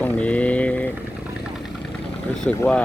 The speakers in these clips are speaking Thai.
วงนี้ รู้สึกว่า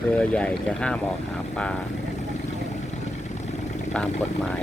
เรือใหญ่จะห้ามออกหาปลา ตามกฎหมาย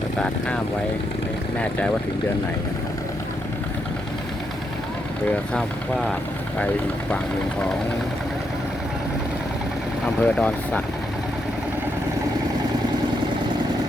ประกาศห้ามไว้ไม่แน่ใจว่าถึงเดือนไหนนะครับเรือข้ามฟากไปอีกฝั่งหนึ่งของอำเภอดอนสัก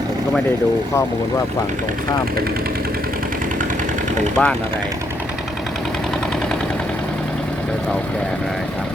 ผมก็ไม่ได้ดูข้อมูลว่าฝั่งตรงข้ามเป็นหมู่บ้านอะไร เก่าแก่อะไรครับ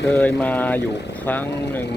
เคยมาอยู่ครั้งหนึ่ง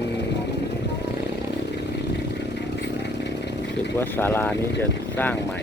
รู้สึกว่าศาลานี้จะสร้างใหม่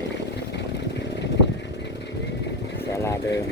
ศาลาเดิม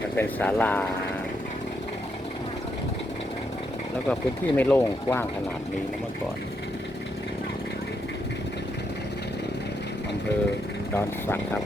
มันเป็นศาลา แล้วก็พื้นที่ไม่โล่งกว้างขนาดนี้นะเมื่อก่อนอำเภอดอนสักครับ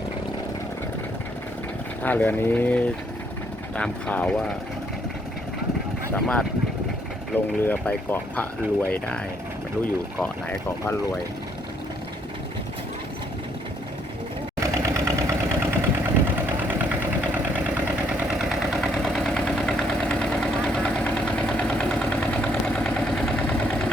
ท่าเรือนี้ตามข่าวว่า สามารถลงเรือไปเกาะพระรวยได้ไม่รู้อยู่เกาะไหนเกาะพระรวย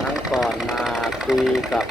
ครั้งก่อนมา คุยกับ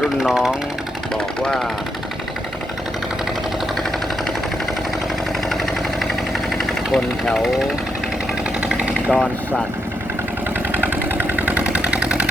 รุ่นน้องบอกว่าคนแถวดอนสัตว์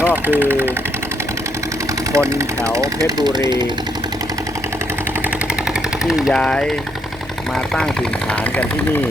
ก็คือคนแถวเพชรบุรี ที่ย้ายมาตั้งถิ่นฐานกันที่นี่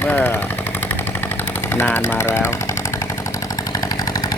เมื่อนานมาแล้ว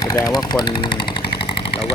แสดงว่าคน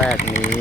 วกนี้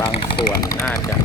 บางส่วนน่าจะ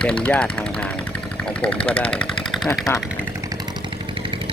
เป็นญาติห่างๆ ของผมก็ได้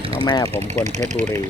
พราแม่ผมคนเพชรบุรี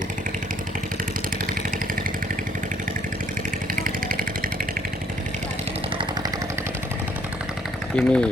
ที่นี่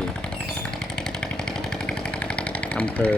อำเภอ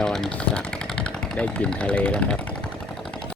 ดอนสักได้กลิ่นทะเลแล้วครับ